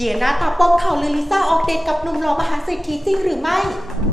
เดียร์น่าตอบปมข่าวลือลิซ่าออกเดทกับหนุ่มหล่อมหาเศรษฐีจริงหรือไม่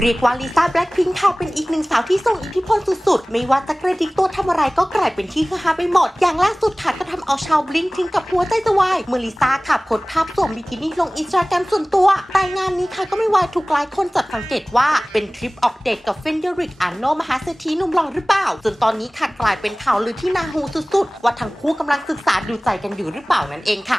เรียกว่าลิซ่าแบล็คพิงค์ค่ะเป็นอีกหนึ่งสาวที่ทรงอิทธิพลสุดๆ ไม่ว่าจะกระดิกตัวทำอะไรก็กลายเป็นที่ฮือฮาไปหมด อย่างล่าสุดค่ะก็ทำเอาชาวบลิงค์ถึงกับหัวใจจะวาย เมื่อลิซ่าค่ะโพสต์ภาพสวมบิกินี่ลงอินสตาแกรมส่วนตัว แต่งานนี้ค่ะก็ไม่วายถูกหลายคนจับสังเกตว่าเป็นทริปออกเดทกับเฟรเดริกอาร์โนลต์มหาเศรษฐีหนุ่มหล่อหรือเปล่าจนตอนนี้ค่ะกลายเป็นข่าวลือที่หนาหูสุดๆ ว่าทั้งคู่กำลังศึกษาดูใจกันอยู่หรือเปล่านั่นเองค่ะ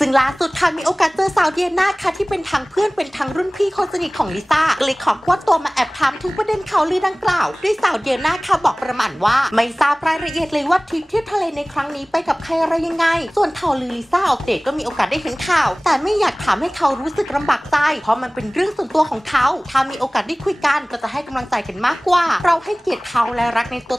ซึ่งล่าสุดค่ะมีโอกาสเจอสาวเดียร์น่าค่ะที่เป็นทั้งเพื่อนเป็นทั้งรุ่นพี่คนสนิทของลิซ่าเลยขอคว้าตัวมาแอบถามถึงประเด็นข่าวลือดังกล่าวด้วยสาวเดียร์น่าค่ะบอกประมาณว่า ไม่ทราบรายละเอียดเลยว่าทริปเที่ยวทะเลในครั้งนี้ไปกับใครอะไรยังไง ส่วนข่าวลือลิซ่าออกเดทก็มีโอกาสได้เห็นข่าว แต่ไม่อยากถามให้เขารู้สึกลำบากใจ เพราะมันเป็นเรื่องส่วนตัวของเขา ถ้ามีโอกาสได้คุยกันก็จะให้กำลังใจกันมากกว่า เราให้เกียรติเขาและรักในตัว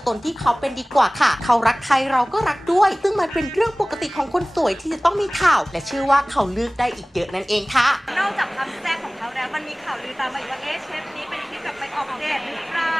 ตนที่เขาเป็นดีกว่าค่ะ เขารักใครเราก็รักด้วย ซึ่งมันเป็นเรื่องปกติของคนสวยที่จะต้องมีข่าว และเชื่อว่าเขาเลือกได้อีกเยอะนั่นเองค่ะ นอกจากความแซ่บของเขาแล้วมันมีข่าวลือตามมาอีกว่าเอ๊ะเชฟนี้เป็นทริปแบบไปออกเดทหรือเปล่า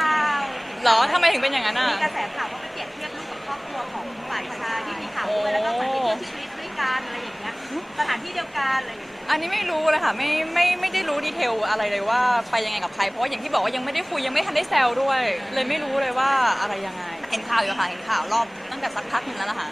เหรอทำไมถึงเป็นอย่างนั้นอะ มีกระแสข่าวว่าไปเปรียบเทียบรูปกับครอบครัวของฝ่ายชายที่มีข่าวด้วยแล้วก็เหมือนไปเที่ยวที่สวิตด้วยกันอะไรอย่างเงี้ยสถานที่เดียวกันอะไรอย่างเงี้ย อันนี้ไม่รู้เลยค่ะไม่ไม่ไม่ได้รู้ detail อะไรเลยว่าไปยังไงกับใครเพราะว่าอย่างที่บอกว่ายังไม่ได้คุยยังไม่ทันได้แซวด้วย เลยไม่รู้เลยว่าอะไรยังไง เห็นข่าวอยู่ค่ะเห็นข่าวรอบตั้งแต่สักพักหนึ่งแล้วนะคะ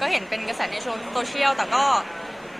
ก็เห็นเป็นกระแสในโซเชียลแต่ก็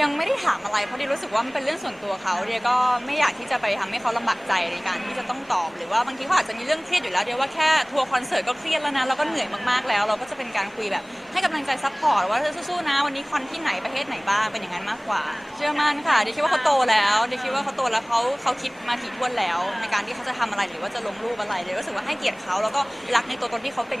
ยังไม่ได้ถามอะไรเพราะเดียร์รู้สึกว่ามันเป็นเรื่องส่วนตัวเขาเดียร์ก็ไม่อยากที่จะไปทำให้เขาลำบากใจในการที่จะต้องตอบ หรือว่าบางทีเขาอาจจะมีเรื่องเครียดอยู่แล้วเดียร์ว่าแค่ทัวร์คอนเสิร์ตก็เครียดแล้วนะเราก็เหนื่อยมากๆแล้ว เราก็จะเป็นการคุยแบบ ให้กำลังใจ support ว่าสู้ๆนะวันนี้คอนที่ไหนประเทศไหนบ้างเป็นอย่างนั้นมากกว่า เชื่อมั่นค่ะเดียร์คิดว่าเขาโตแล้วเดียร์คิดว่าเขาโตแล้วเขาเขาคิดมาถี่ถ้วนแล้ว ในการที่เขาจะทำอะไรหรือว่าจะลงรูปอะไรเดียร์รู้สึกว่าให้เกียรติเขาแล้วก็รักในตัวตนที่เขาเป็น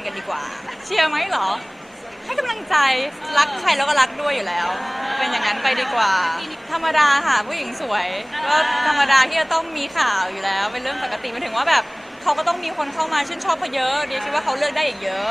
กันดีกว่า เชื่อไหมหรอ ให้กำลังใจรักใครแล้วก็รักด้วยอยู่แล้ว เป็นอย่างนั้นไปดีกว่า ธรรมดาค่ะผู้หญิงสวยก็ธรรมดาที่จะต้องมีข่าวอยู่แล้ว เป็นเรื่องปกติมาถึงว่าแบบเขาก็ต้องมีคนเข้ามาชื่นชอบเขาเยอะดีคิดว่าเขาเลือกได้อีกเยอะ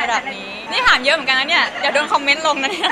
ระดับนี้นี่ถามเยอะเหมือนกันนะเนี่ยอย่าโดนคอมเมนต์ลงนะเนี่ย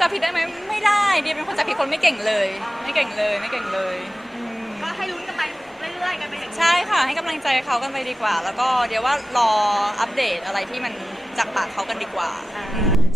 จะผิดได้ไหมไม่ได้ดีเป็นคนจะผิดคนไม่เก่งเลย ไม่เก่งเลยไม่เก่งเลยก็ให้ลุ้นกันไปเรื่อยๆกัน ค่ะ ให้กำลังใจเขากันไปดีกว่า แล้วก็เดี๋ยวว่ารออัปเดตอะไรที่มันจากปากเขากันดีกว่า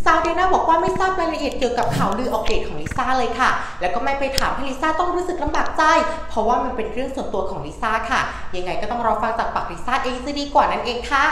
ซาวดีน่าบอกว่าไม่ทราบรายละเอียดเกี่ยวกับข่าวลืออัปเดตของลิซ่าเลยค่ะ แล้วก็ไม่ไปถามให้ลิซ่าต้องรู้สึกลำบากใจ เพราะว่ามันเป็นเรื่องส่วนตัวของลิซ่าค่ะ ยังไงก็ต้องรอฟังจากปากลิซ่าเองจะดีกว่านั่นเองค่ะ